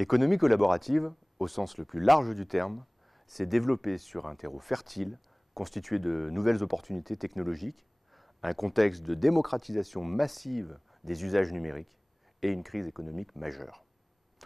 L'économie collaborative, au sens le plus large du terme, s'est développée sur un terreau fertile, constitué de nouvelles opportunités technologiques, un contexte de démocratisation massive des usages numériques et une crise économique majeure.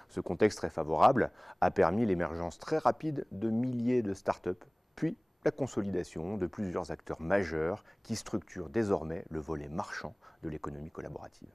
Ce contexte très favorable a permis l'émergence très rapide de milliers de start-up, puis la consolidation de plusieurs acteurs majeurs qui structurent désormais le volet marchand de l'économie collaborative.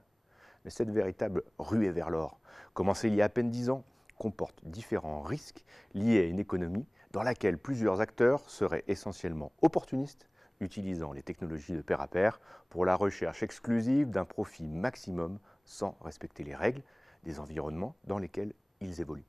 Mais cette véritable ruée vers l'or, commencée il y a à peine dix ans, comporte différents risques liés à une économie dans laquelle plusieurs acteurs seraient essentiellement opportunistes, utilisant les technologies de pair à pair pour la recherche exclusive d'un profit maximum sans respecter les règles des environnements dans lesquels ils évoluent.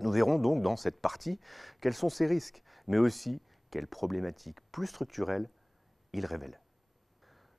Nous verrons donc dans cette partie quels sont ces risques, mais aussi quelles problématiques plus structurelles ils révèlent.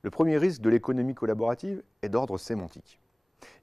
Le premier risque de l'économie collaborative est d'ordre sémantique.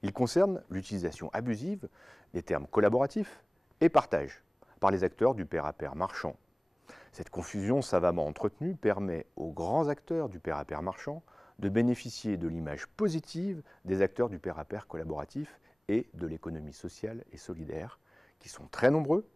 Il concerne l'utilisation abusive des termes collaboratif et partage par les acteurs du pair à pair marchand. Cette confusion savamment entretenue permet aux grands acteurs du pair à pair marchand de bénéficier de l'image positive des acteurs du pair à pair collaboratif et de l'économie sociale et solidaire, qui sont très nombreux,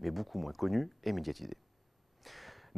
mais beaucoup moins connus et médiatisés.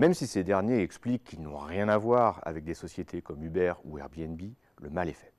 Même si ces derniers expliquent qu'ils n'ont rien à voir avec des sociétés comme Uber ou Airbnb, le mal est fait.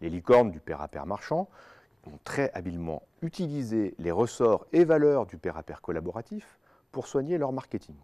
Les licornes du pair à pair marchand ont très habilement utilisé les ressorts et valeurs du pair à pair collaboratif pour soigner leur marketing.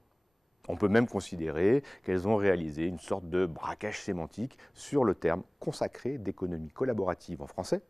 On peut même considérer qu'elles ont réalisé une sorte de braquage sémantique sur le terme consacré d'économie collaborative en français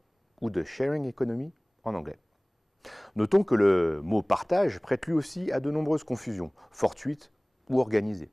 ou de sharing economy en anglais. Notons que le mot partage prête lui aussi à de nombreuses confusions, fortuites ou organisées,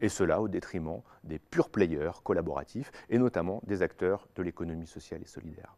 et cela au détriment des purs players collaboratifs et notamment des acteurs de l'économie sociale et solidaire.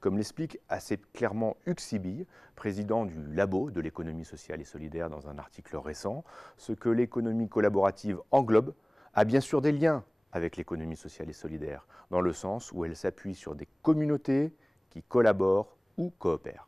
Comme l'explique assez clairement Huxibille, président du Labo de l'économie sociale et solidaire dans un article récent, ce que l'économie collaborative englobe a bien sûr des liens avec l'économie sociale et solidaire, dans le sens où elle s'appuie sur des communautés qui collaborent ou coopèrent.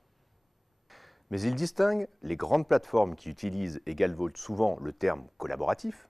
Mais il distingue les grandes plateformes qui utilisent et souvent le terme collaboratif,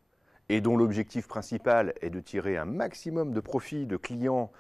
et dont l'objectif principal est de tirer un maximum de profit de clients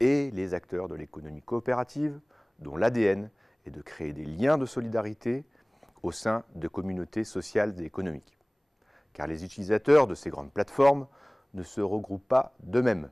et les acteurs de l'économie coopérative, dont l'ADN est de créer des liens de solidarité au sein de communautés sociales et économiques. Car les utilisateurs de ces grandes plateformes ne se regroupent pas d'eux-mêmes.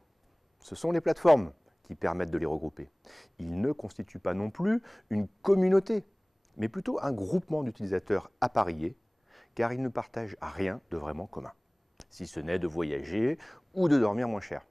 Ce sont les plateformes qui permettent de les regrouper. Ils ne constituent pas non plus une communauté, mais plutôt un groupement d'utilisateurs appariés, car ils ne partagent rien de vraiment commun, si ce n'est de voyager ou de dormir moins cher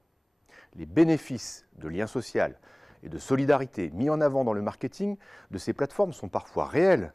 les bénéfices de lien social et de solidarité mis en avant dans le marketing de ces plateformes sont parfois réels,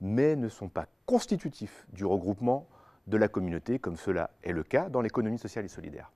mais ne sont pas constitutifs du regroupement de la communauté, comme cela est le cas dans l'économie sociale et solidaire.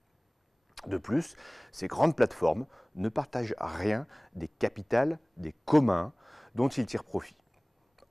De plus, ces grandes plateformes ne partagent rien des capitales, des communs dont ils tirent profit.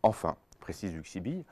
Enfin, précise Luxibi,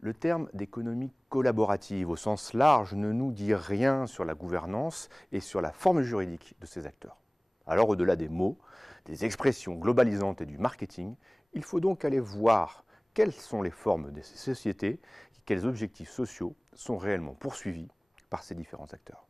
le terme d'économie collaborative au sens large ne nous dit rien sur la gouvernance et sur la forme juridique de ces acteurs. Alors au-delà des mots, des expressions globalisantes et du marketing, il faut donc aller voir quelles sont les formes de ces sociétés, quels objectifs sociaux sont réellement poursuivis par ces différents acteurs.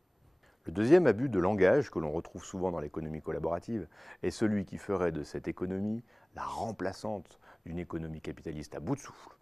Le deuxième abus de langage que l'on retrouve souvent dans l'économie collaborative est celui qui ferait de cette économie la remplaçante d'une économie capitaliste à bout de souffle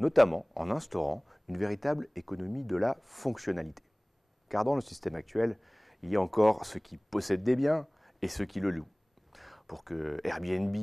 notamment en instaurant une véritable économie de la fonctionnalité. Car dans le système actuel, il y a encore ceux qui possèdent des biens et ceux qui le louent. Pour que Airbnb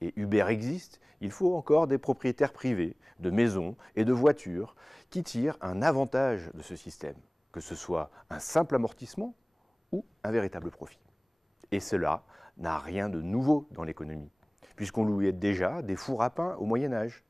et Uber existent, il faut encore des propriétaires privés de maisons et de voitures qui tirent un avantage de ce système, que ce soit un simple amortissement ou un véritable profit. Et cela n'a rien de nouveau dans l'économie, puisqu'on louait déjà des fours à pain au Moyen Âge,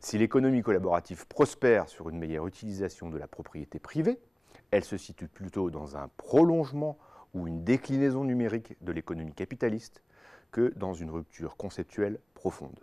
si l'économie collaborative prospère sur une meilleure utilisation de la propriété privée, elle se situe plutôt dans un prolongement ou une déclinaison numérique de l'économie capitaliste que dans une rupture conceptuelle profonde.